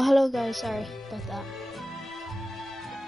Oh, hello guys, sorry about that.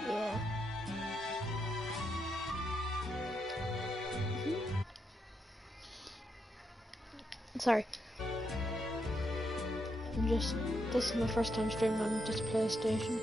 Yeah. Mm-hmm. Sorry. I'm just, this is my first time streaming on this PlayStation.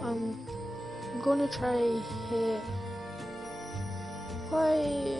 Um, I'm gonna try hit, why,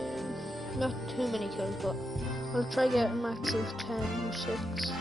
not too many kills, but I'll try get a max of 10 or 6.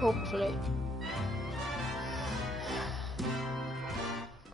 Hopefully.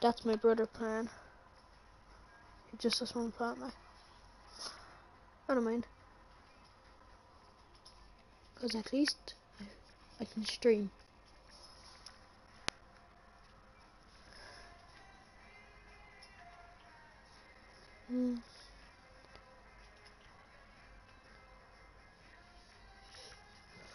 That's my brother plan. Just to plant me. I don't mind. Because at least I can stream.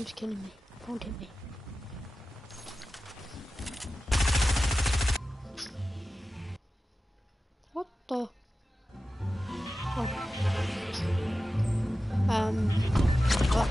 Oh, he's killing me. Don't hit me. What the? Oh. Um. Well,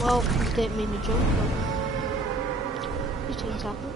well, didn't mean to jump, but these things happen.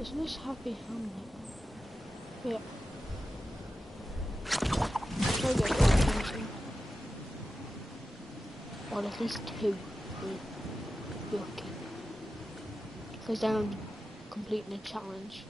Isn't this Happy Hamlet? Yeah. Try to get Or at least two will. Because then I'm completing a challenge.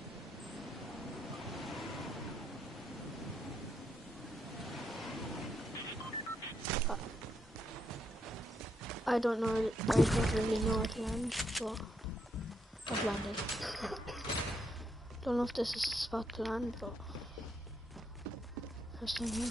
I don't know, I don't really know how to land, but I've landed. Don't know if this is the spot to land, but first time here.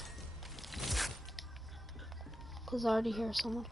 Cause I already hear someone.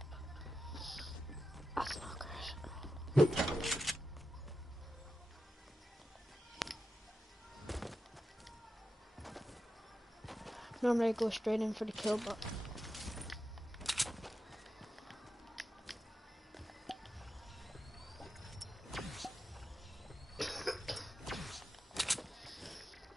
Normally I go straight in for the kill, but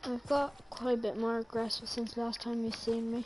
I've got quite a bit more aggressive since last time you've seen me.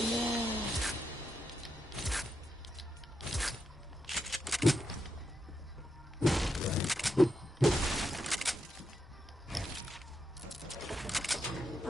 I'm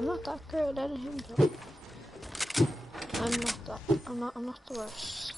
not that good at him though. I'm not that. I'm not. I'm not the worst. So.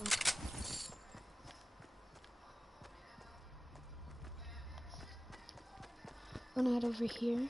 Gonna head over here.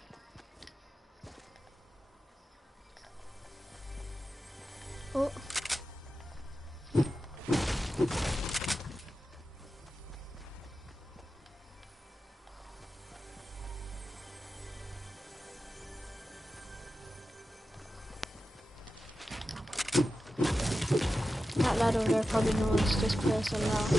That lad over there probably knows this place a lot.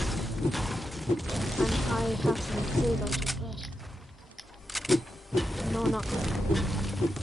And I haven't a clue about this. No, not good.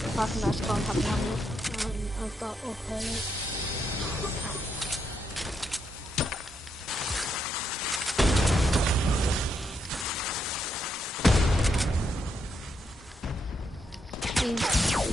Apart from that's called Happy Hamlet. And I've got okay.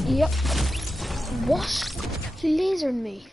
Yep. What? He lasered me.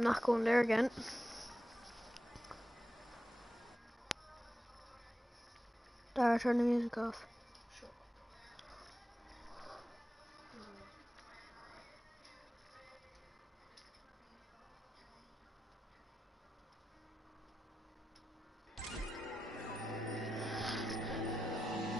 Not going there again. Dara, turn the music off.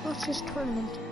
What's this tournament?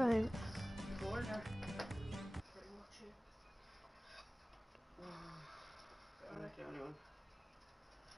One.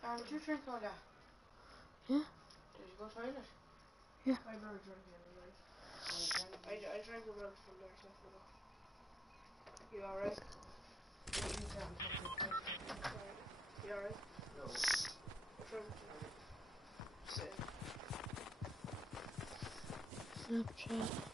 Um, did you drink all that? Yeah. Did you go toilet? Yeah. I never drank anyway. I, I drank a milk from there, so I. You alright? You alright? No. What's wrong with you? Sit. Snapchat.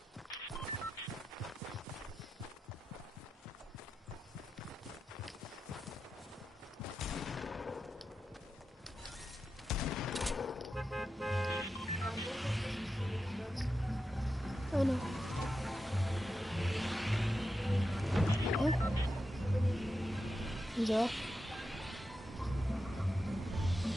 Is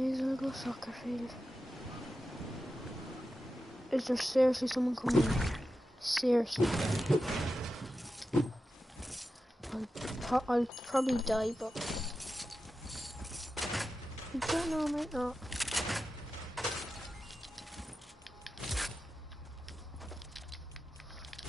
Well go soccer field. Is there seriously someone coming? Seriously. I'll, pro- I'll probably die, but I don't know, might not.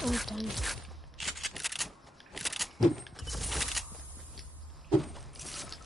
Oh, damn.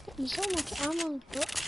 Getting so much ammo, but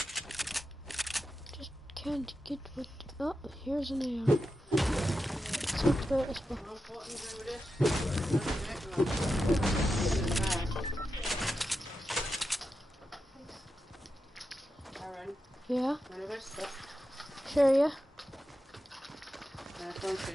just can't get what. Oh, here's an AR. Let's talk about this, but No fucking do this. Aaron, yeah, one of us, but sure, yeah. uh, don't say.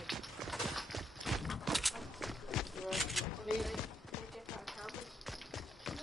Leave it.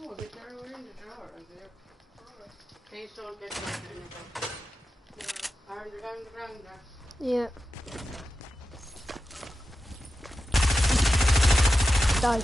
No, but they're in the drawer, are there? Please don't get back in the drawer. Aaron, they're down the ground there. Yeah. Die.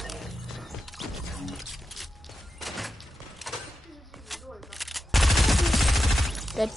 Dead.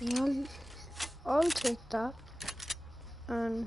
Yeah, I'll, I'll take that. And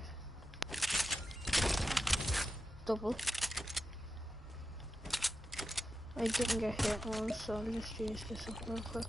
double. I didn't get hit once, so I'll just use this up real quick.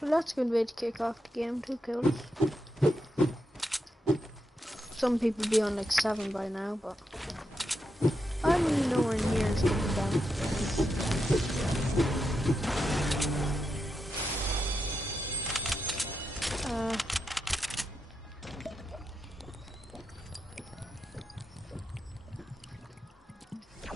So that's a good way to kick off the game, two kills. Some people be on like seven by now, but I'm nowhere near as good as them.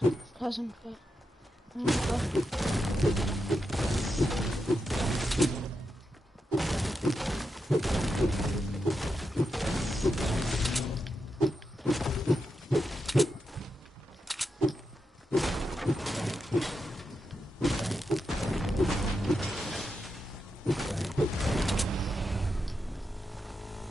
Go out pleasant but I'm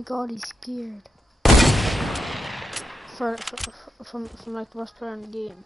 my god, he's scared. For, for, for from from like the worst player in the game.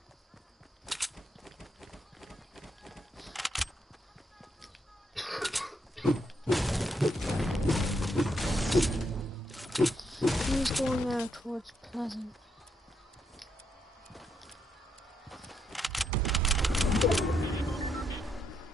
He's going out towards Pleasant.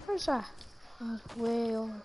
Where's that? Oh, way over.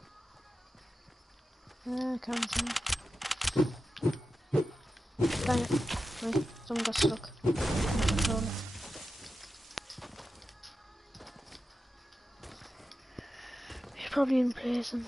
Ah, I can't see. Dang it. Wait, someone got stuck. He's probably in Pleasant.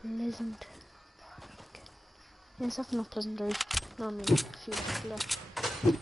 Pleasant. It's definitely not Pleasant. Few people there.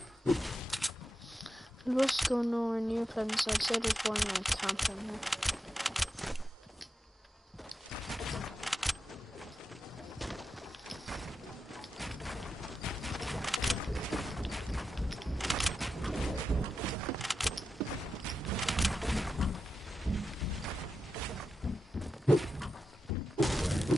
The bus go nowhere near Pleasant, so I'd say there's one like camping here.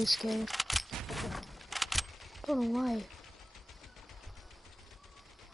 God, he's scared. Don't know why.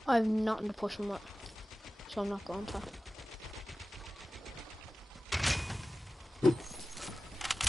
I have nothing to push him with, so I'm not going to.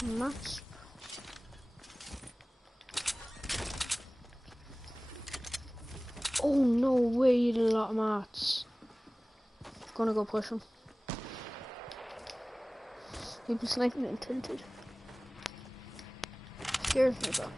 Mats. Oh no way, you a lot of mats. Gonna go push him. Was sniping and tilted. Scares me though.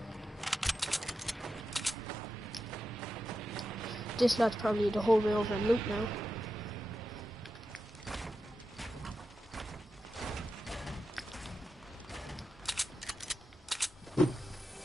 This lad's probably the whole way over in loot now.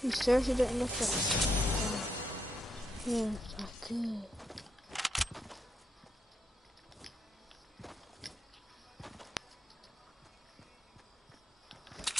He seriously didn't look that. Yeah, that's good.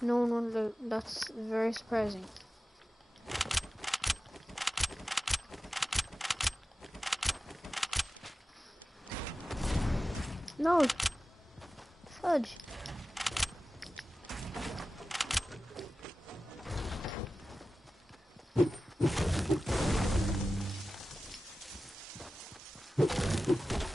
No no. That's very surprising. No! Fudge!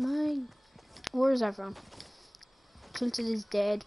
My, where is everyone? Tilted is dead.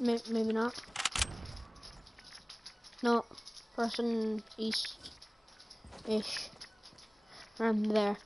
May- maybe not. No, person east ish. Around there.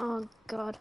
Oh god.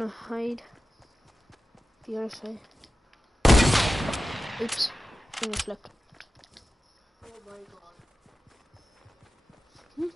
It's gonna hide. The other side. Oops. Finger slipped. Oh my god.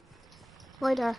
Why there?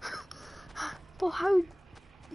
But how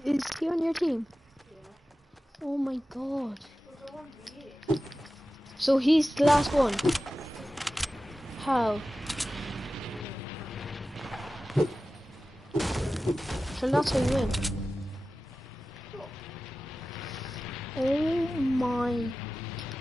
is he on your team? Yeah. Oh my god. Want to. So he's the last one. How? So that's how you win. Oh my.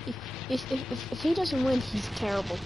If, if, if, if, he doesn't win, he's terrible.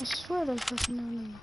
I swear there's nothing down there.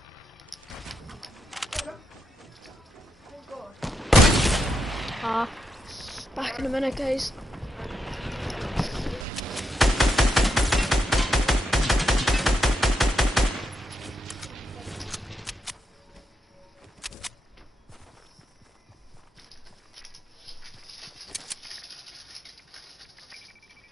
Ah, back in a minute, guys.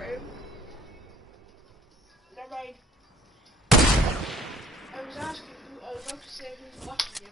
Aaron. Never mind. I was asking who, I was about to say who's watching you.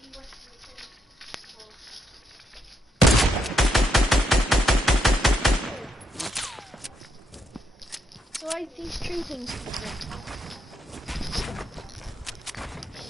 You watching the thing? Oh. So I these three things.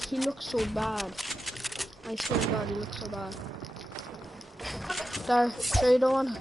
He looks so bad. I swear to God, he looks so bad. There, sure on.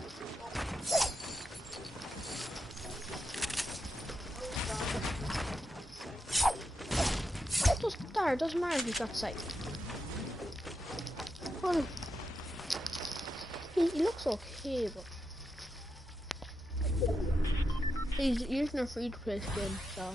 Just there, doesn't matter if he's got sight. He, he looks okay, but he's using a free to play skin, so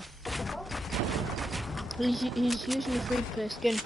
he's he's using a free to play skin.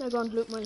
I'm going to loot my.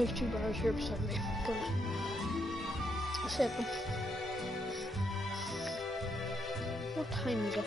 Have two bars here beside me. Gonna save them. What time is it?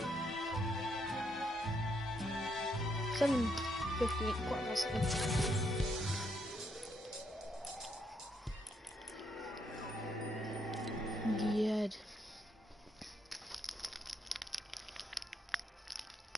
Seven fifty-eight. Quarter past seven. Good.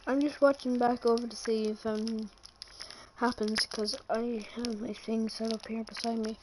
I'm just watching back over to see if um happens because I have my thing set up here beside me.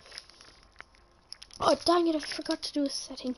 Oh dang it! I forgot to do a setting.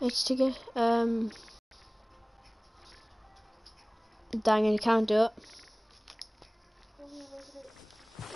It's to get um. Dang it! You can't do it.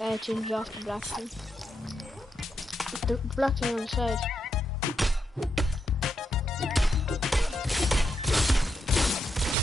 Uh, change off the black thing. The black thing on the side.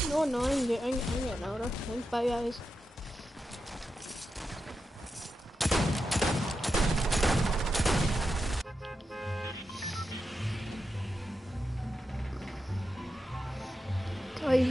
No, no, I'm getting, I'm getting out of. Thanks, bye guys.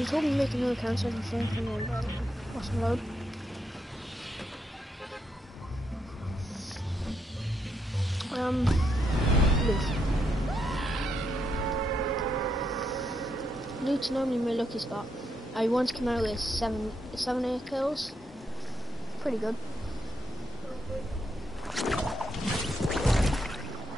Was hoping to make another account so I can there, but I wasn't allowed. Um, please. Loot's normally my lucky spot. I once came out with seven, seven, eight kills. Pretty good.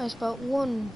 I spot one,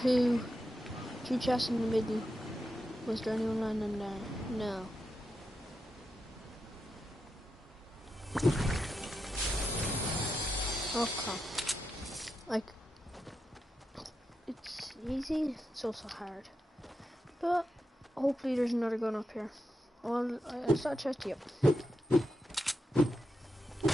two, two chests in the middle. Was there anyone lying in there? No. Okay. Like, it's easy, it's also hard. But, hopefully there's another gun up here. Well, I, I start chest yep.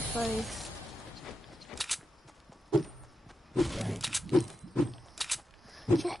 35. Shit!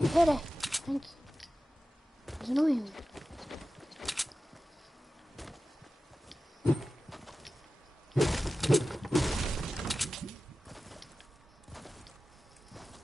I hit it! Thank you. It's annoying.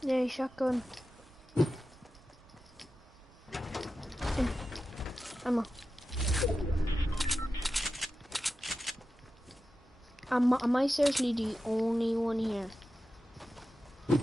Yay, shotgun. Ammo. Am, am I seriously the only one here?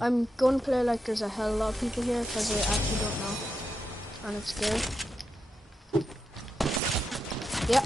I'm to play like there's a hell lot of people here because I actually don't know. And it's scary. Yep.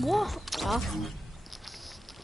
What? Oh.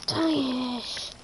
Dang it.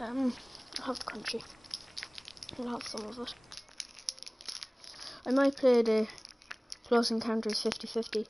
Um, I have country. I'll have some of it. I might play the Close Encounters 50-50.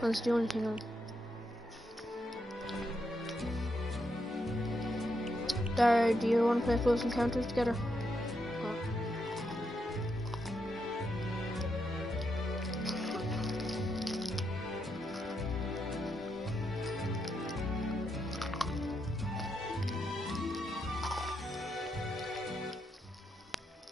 That's the only thing on. Dara, do you want to play Close Encounters together?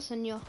señor.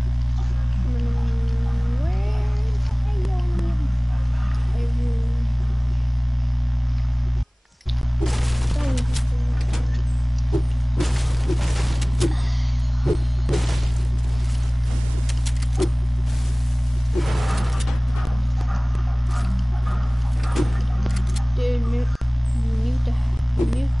Нет.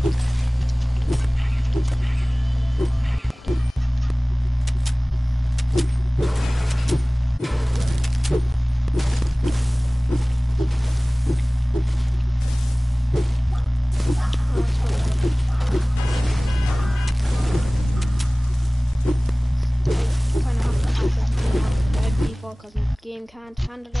Because my game can't handle it.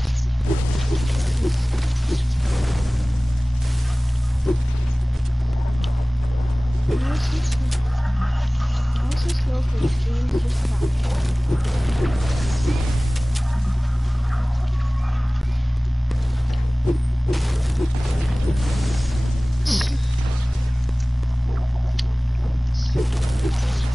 The.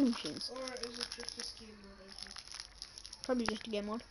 Vending machines? Or is it just a scheme mode? Probably just a game mode.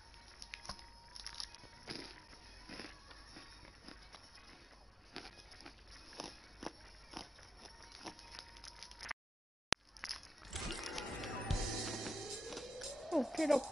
Oh, up.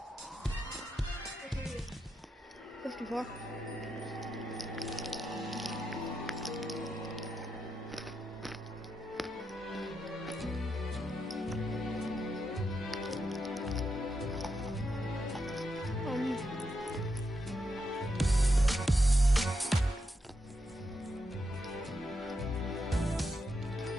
Okay, 54.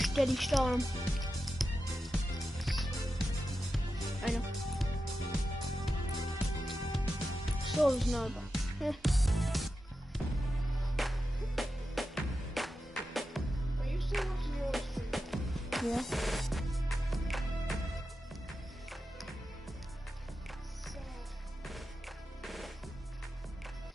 Steady storm. I know. So is not.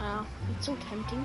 Oh, it's so tempting.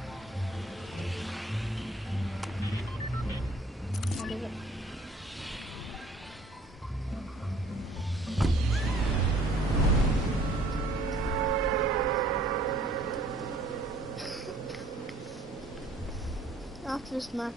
After this match,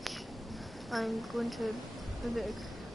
I'm going to a bit of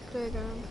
playground.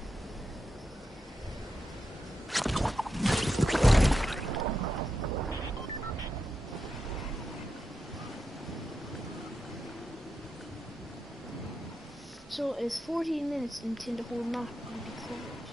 So it's 14 minutes until the whole map will be covered.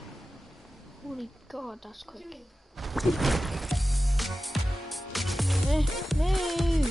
Holy god, that's quick. Eh, no!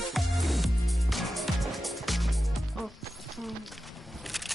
Oh, um,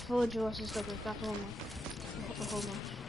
I was that whole map. The whole map.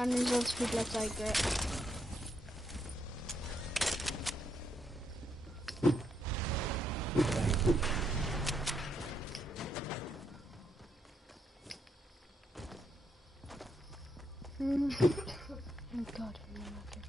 And results speed like that great. Mm. oh god, I'm not okay.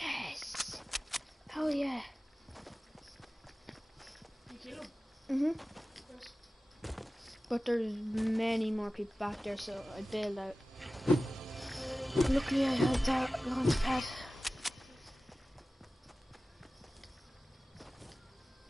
Yes! Hell yeah. You kill him. Mhm. Yes. But there's many more people back there, so I bailed out. Luckily, I had that launch pad.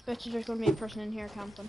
Bet you there's gonna be a person in here camping.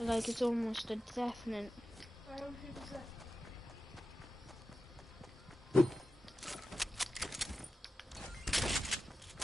Like it's almost a definite. I don't think it's that.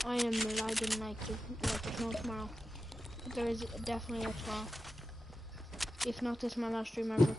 I am lagging like like there's no tomorrow. There is definitely a tomorrow. If not, is my last stream ever.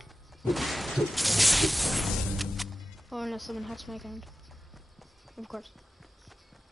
Or unless someone hacks my account. Of course.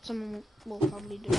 Someone will will probably do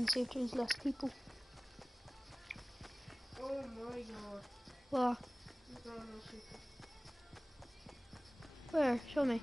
and if there's less people. Oh my god. Not where? Show me.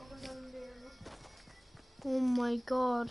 Over down there. look. Oh my god.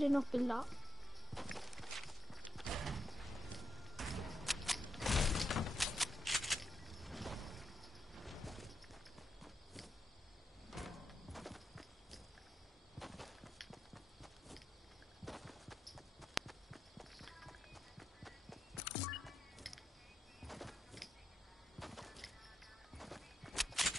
Did not build that?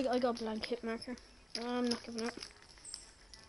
I got, I got, a blank hit marker. I'm not giving up.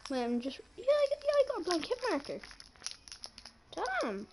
Wait, I'm just. Yeah, I got, yeah, I got a blank hit marker. Damn.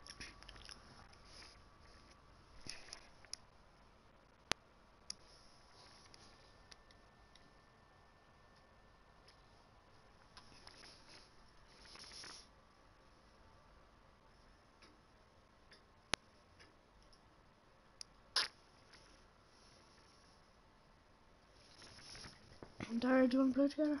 Dara, do you want to play together?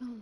No.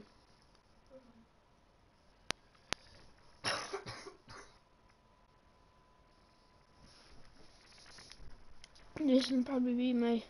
This will probably be my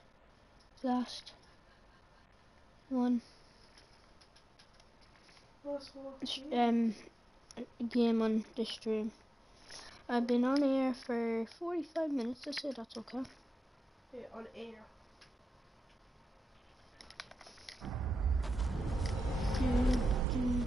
last one. Sh- um game on this stream. I've been on air for 45 minutes. I say that's okay. Yeah, on air. Do, do.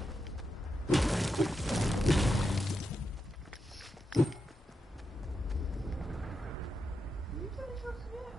You can trust it.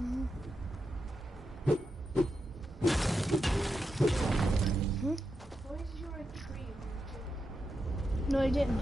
Mhm. Why did you write tree in your No, I didn't.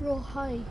Roll high. It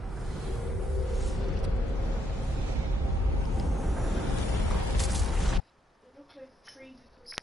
looked like a tree because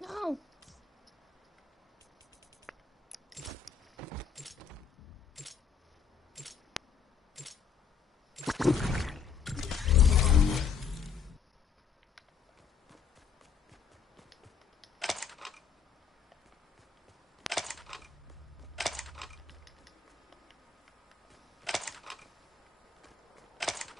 No.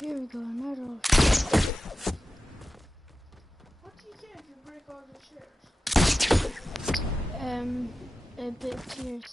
Here we go, another. one. what do you get if you break all the chairs? Um, a bit of tears.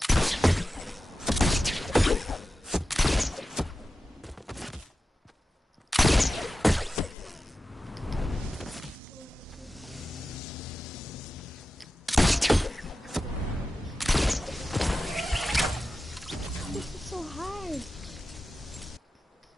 This is so hard.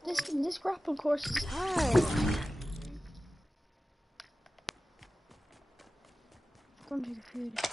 This grapple course is hard. Going to the food.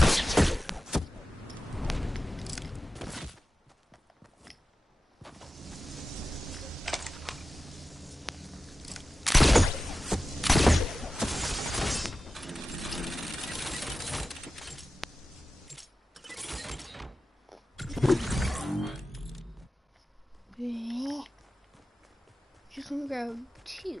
There two?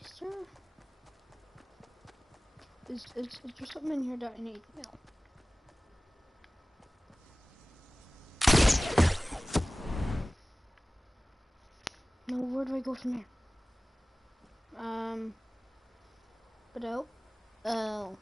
Is there? Is, is, there something in here that I need? No. No, where do I go from here? Um. But oh. Oh.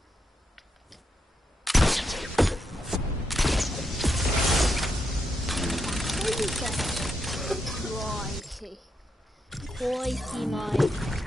There you go. Righty. Righty, mate.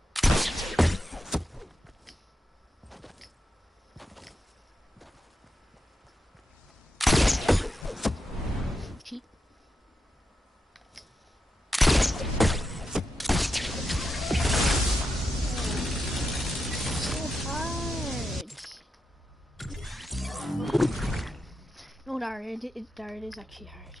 No, it, is actually hard.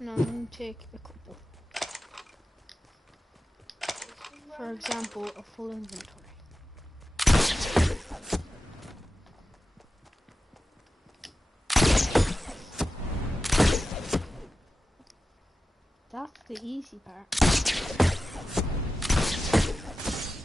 No, I'm gonna take a couple. For example, a full inventory. That's the easy part.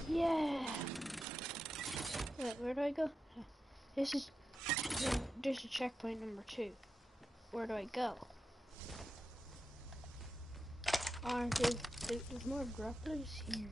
Yeah. Wait, where do I go? This is. There's a checkpoint number two. Where do I go? Or there's, there's more grapplers here.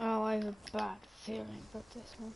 Oh, I have a bad feeling about this one.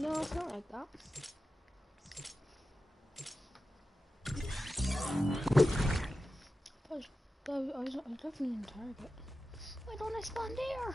No, it's not like that. I was, I was, I was, definitely in target. Why don't I spawn there?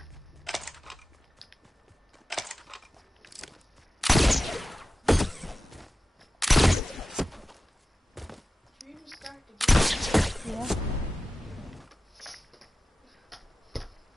Yeah.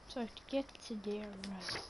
So to get to there, right.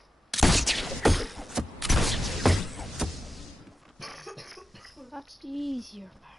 That's the easier part.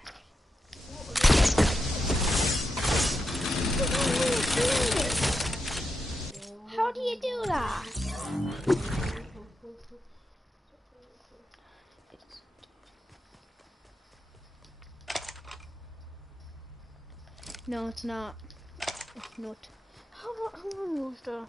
How do you do that? No, it's not. It's not. How do how do I move the?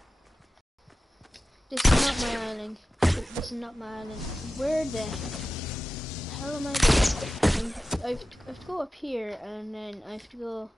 This is not my island. This is not my island. Where the hell am I going? I'm- I have, to, I have to go up here and then I have to go.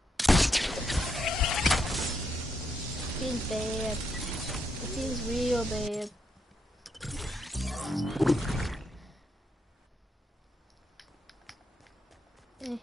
Feels bad. It feels real bad. Eh.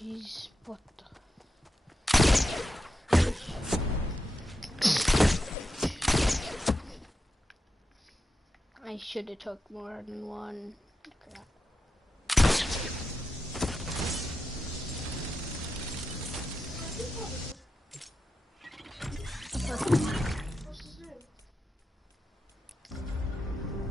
Jeez, what? I should have took more than one.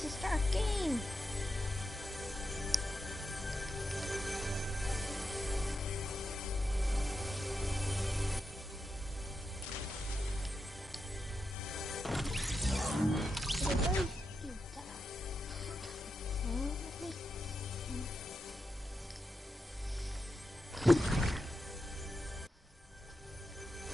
Yeah, but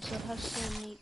so it has so neat.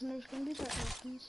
Be that weapons.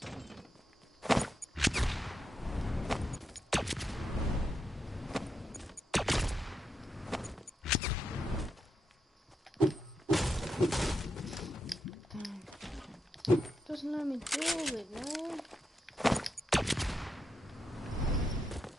Damn. Doesn't let me do it, oh, no.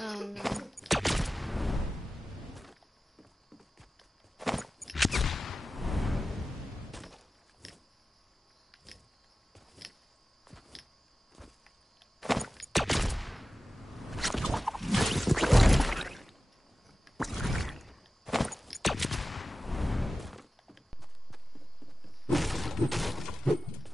Oh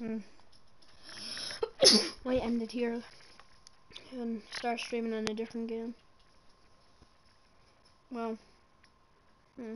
hmm. Might end it here and start streaming on a different game. Well, hmm.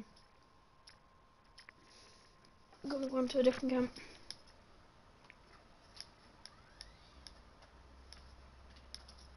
Gonna go into a different camp.